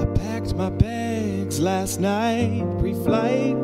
I packed my bags last night, pre flight.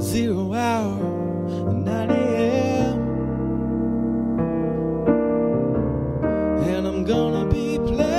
Zero hour, 9 a.m. And I'm gonna be playing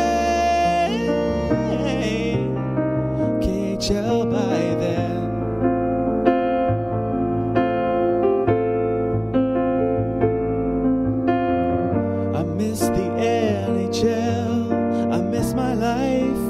the NHL. I miss my life.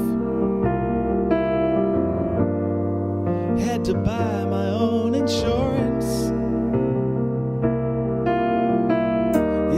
Had to buy my own insurance.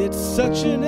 It's such an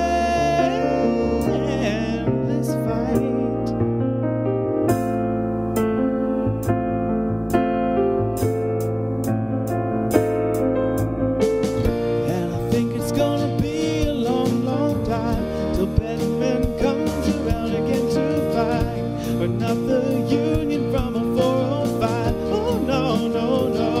The Union from a 405. Oh no, no, no.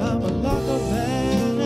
I'm a man.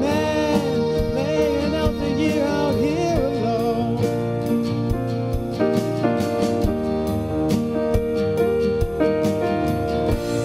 Man. Playing out the year out here alone.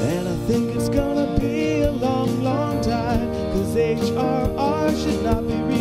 And I think it's gonna be a long, long time. Cause HRR should not be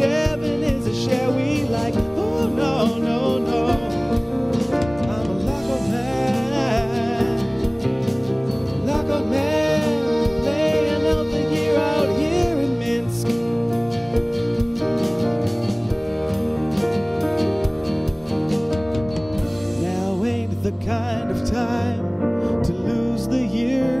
kind of time to lose the year.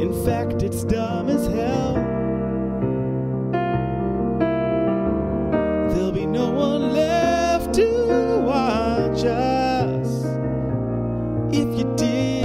In fact, it's dumb as hell. There'll be no one left to watch us if you did.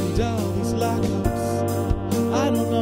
And all these lockouts, I don't understand.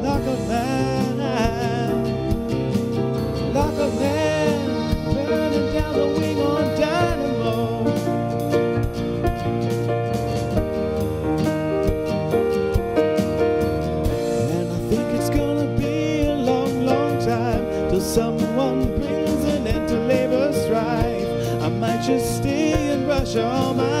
someone brings an end to labor strife. I might just stay in Russia all my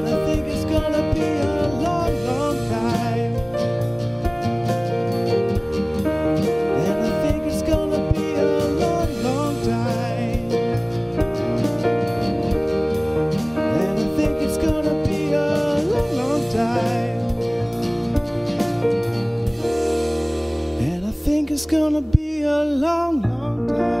it's gonna be a long, long time.